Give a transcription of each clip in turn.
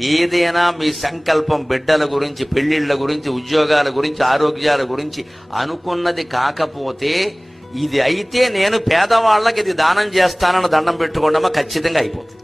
ఏదైనా మీ సంకల్పం బిడ్డల గురించి పెళ్ళిళ్ళ గురించి ఉద్యోగాల గురించి ఆరోగ్యాల గురించి అనుకున్నది కాకపోతే ఇది అయితే నేను పేదవాళ్ళకి ఇది దానం చేస్తానని దండం పెట్టుకోండమా ఖచ్చితంగా అయిపోతుంది.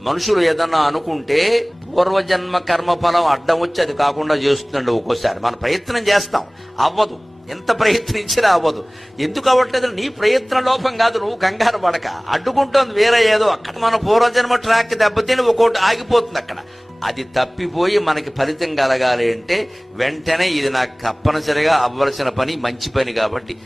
మనుషులు ఏదన్నా అనుకుంటే పూర్వజన్మ కర్మఫలం అడ్డం వచ్చి అది కాకుండా చేస్తుందండి ఒక్కోసారి. మన ప్రయత్నం చేస్తాం. అవ్వదు. ఎంత ప్రయత్నించినా అవ్వదు. ఎందుకు అవ్వట్లేదు నీ ప్రయత్న లోపం కాదు నువ్వు కంగారు పడక. అడ్డుకుంటోంది వేరే ఏదో అక్కడ మన పూర్వజన్మ ట్రాక్ దెబ్బతిని ఒక్కోటి ఆగిపోతుంది అక్కడ. అది తప్పిపోయి మనకి ఫలితం కలగాలి అంటే వెంటనే ఇది నాకు తప్పనిసరిగా అవ్వలసిన పని మంచి పని కాబట్టి.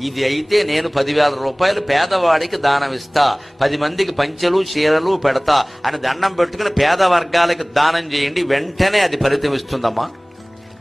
ఇది అయితే నేను పదివేల రూపాయలు పేదవాడికి దానం ఇస్తా. పది మందికి పంచెలు చీరలు పెడతా అని దండం పెట్టుకుని పేద వర్గాలకి దానం చేయండి వెంటనే అది ఫలితం ఇస్తుందమ్మా.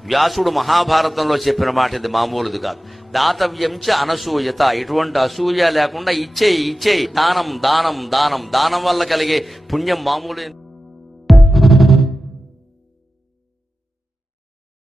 వ్యాసుడు మహాభారతంలో చెప్పిన మాట ఇది మామూలుది కాదు. దాతవ్యం చ అనసూయత. ఎటువంటి అసూయ లేకుండా ఇచ్చేయి ఇచ్చేయి. దానం దానం దానం. దానం వల్ల కలిగే పుణ్యం మామూలు